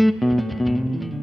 Música